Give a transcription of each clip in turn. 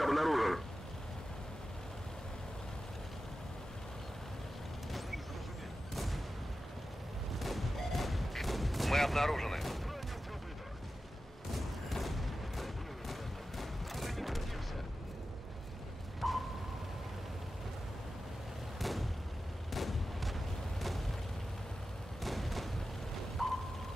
обнаружен.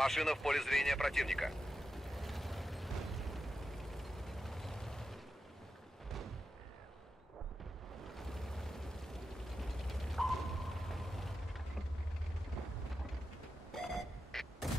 Машина в поле зрения противника.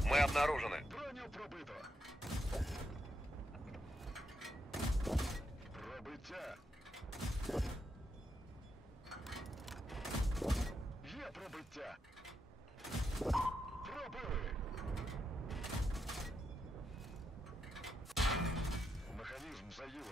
Мы обнаружены.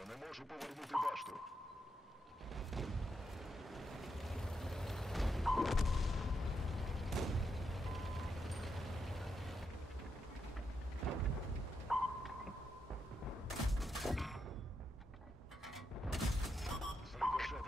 Не можу повернути башту.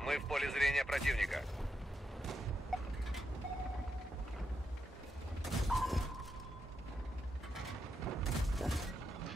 Мы в поле зрения противника.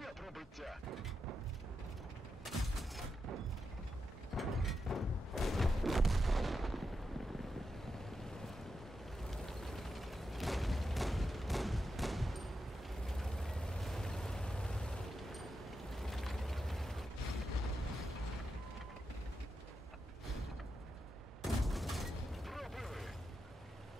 Є пробиття.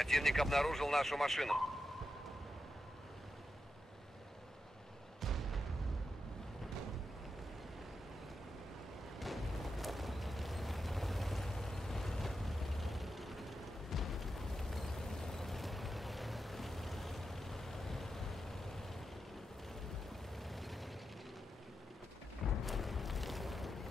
Противник обнаружил нашу машину.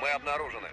Мы обнаружены.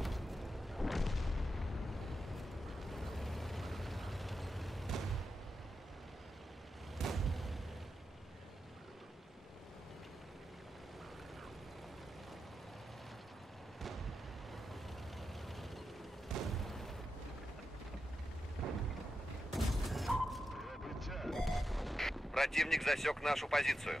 Противник засек нашу позицию.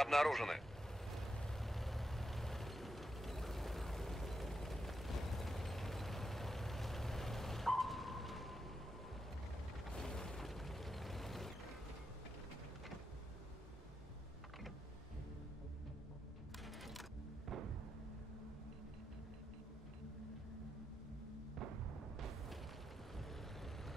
Обнаружены.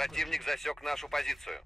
Противник засек нашу позицию.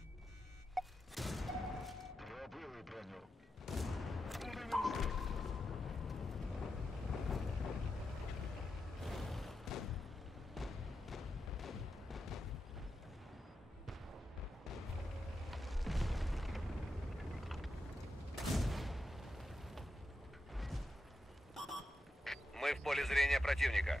Мы в поле зрения противника.